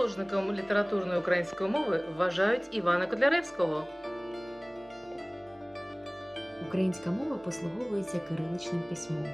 Основоположником літературної української мови вважають Івана Котляревського. Українська мова послуговується кириличним письмом,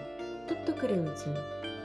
тобто кирилицею,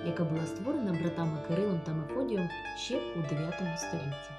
яка була створена братами Кирилом та Мефодієм ще у 9 столітті.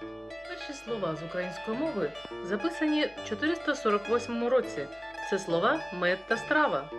Перші слова з української мови записані в 448 році. Це слова мед та страва.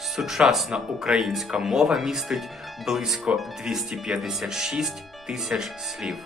Сучасна українська мова містить близько 256 тисяч слів.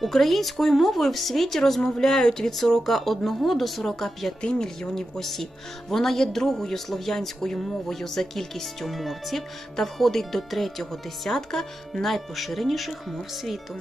Українською мовою в світі розмовляють від 41 до 45 мільйонів осіб. Вона є другою слов'янською мовою за кількістю мовців та входить до третього десятка найпоширеніших мов світу.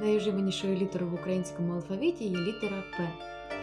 Найуживанішою літерою в українському алфавіті є літера П,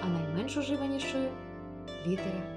а найменш уживанішою літера.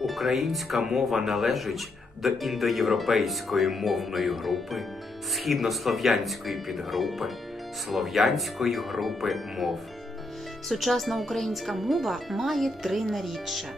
Українська мова належить до індоєвропейської мовної групи, східнослов'янської підгрупи, слов'янської групи мов. Сучасна українська мова має три наріччя,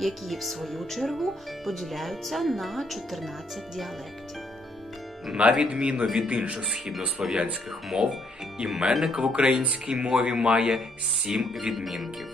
які в свою чергу поділяються на 14 діалектів. На відміну від інших східнослов'янських мов, іменник в українській мові має сім відмінків.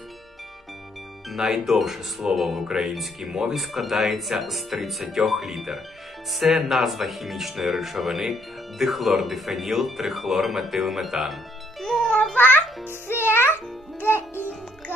Найдовше слово в українській мові складається з 30 літер. Це назва хімічної речовини дихлордифеніл трихлорметилметан. Мова це ДНК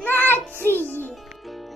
нації.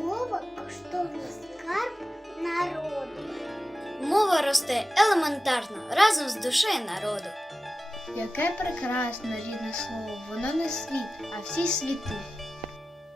Мова коштовний скарб народу. Мова росте елементарно разом з душею народу. Яке прекрасне рідне слово, воно не світ, а всі світи.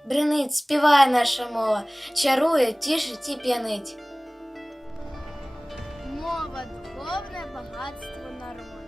Бринить, співає наша мова, чарує, тішить і п'янить. Мова духовне багатство народу.